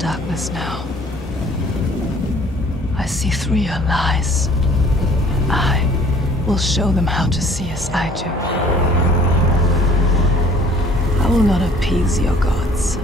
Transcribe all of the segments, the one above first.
darkness now. I see through your lies. I will show them how to see as I do. I will not appease your gods.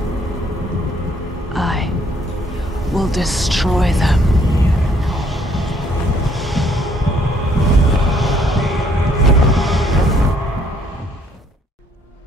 I will destroy them.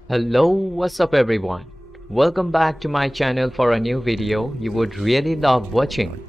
Hello, what's up everyone? Welcome back to my channel for a new video you would really love watching.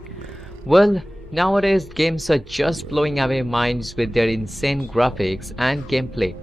Well, nowadays games are just blowing away minds with their insane graphics and gameplay.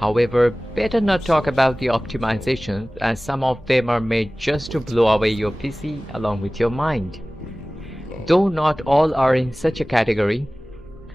However, better not talk about the optimizations as some of them are made just to blow away your PC along with your mind. Though not all are in such a category,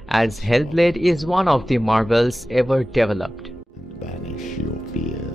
as Hellblade is one of the marvels ever developed. Banish your fears.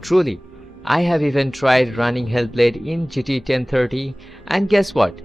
Truly, I have even tried running Hellblade in GT 1030 and guess what?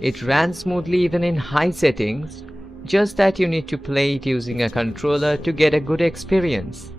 It ran smoothly even in high settings, just that you need to play it using a controller to get a good experience.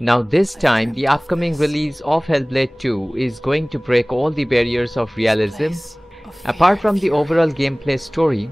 Now this time, the upcoming release of Hellblade 2 is going to break all the barriers of realism. Apart from the overall gameplay story,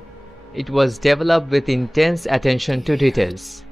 it was developed with intense attention to details.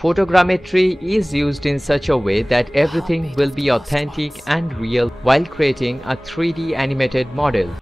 Photogrammetry is used in such a way that everything will be authentic and real while creating a 3D animated model.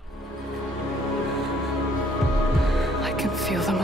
I can feel them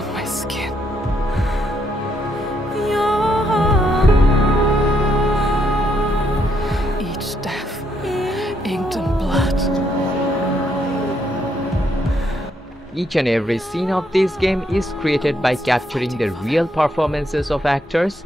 Each and every scene of this game is created by capturing the real performances of actors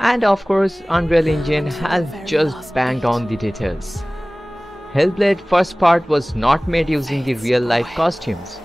and of course Unreal Engine has just banged on the details. Hellblade first part was not made using the real life costumes.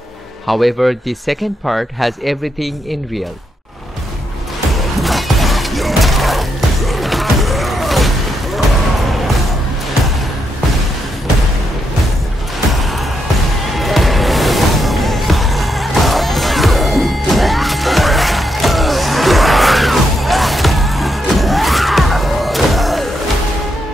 However, the second part has everything in real.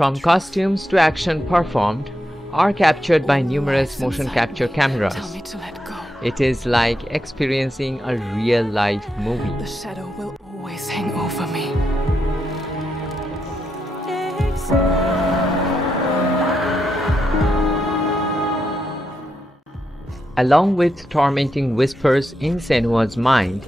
From costumes to action performed are captured by numerous motion capture cameras. me to let go. It is like experiencing a real life movie. The shadow will always hang over me. Along with tormenting whispers in Senua's mind,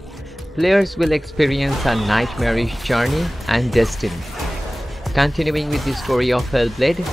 players will experience a nightmarish journey and destiny. Continuing with the story of Hellblade,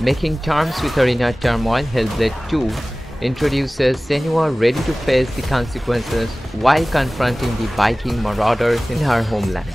making terms with her inner turmoil, Hellblade 2 introduces Senua ready to face the consequences while confronting the Viking marauders in her homeland.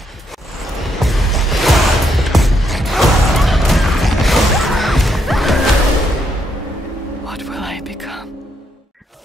What will I become?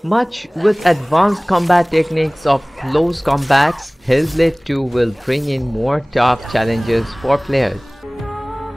Much with advanced combat techniques of close combats, Hellblade 2 will bring in more tough challenges for players.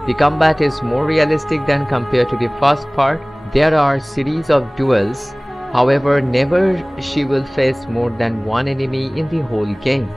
The combat is more realistic than compared to the first part. There are series of duels, however never she will face more than one enemy in the whole game.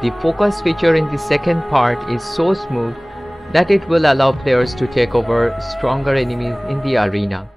The focus feature in the second part is so smooth that it will allow players to take over stronger enemies in the arena.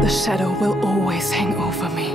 The shadow will always hang over me.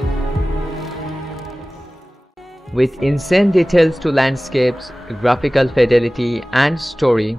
With insane details to landscapes, graphical fidelity, and story,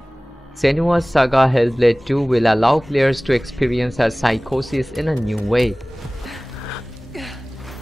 Senua's Saga Hellblade 2 will allow players to experience her psychosis in a new way.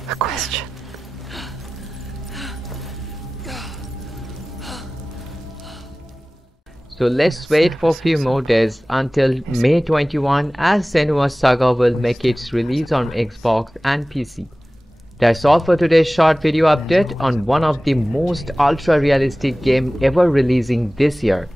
A question. So let's wait for few more days until May 21 as Senua's Saga will make its release on Xbox and PC. That's all for today's short video update on one of the most ultra-realistic game ever releasing this year.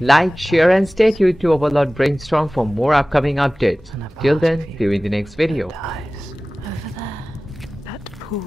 Like, share and stay tuned to Overlord Brainstorm for more upcoming updates. Till then, see you in the next video. Over there, pool.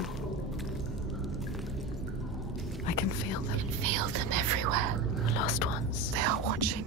I can feel them. I can feel them everywhere. The lost ones. They are watching.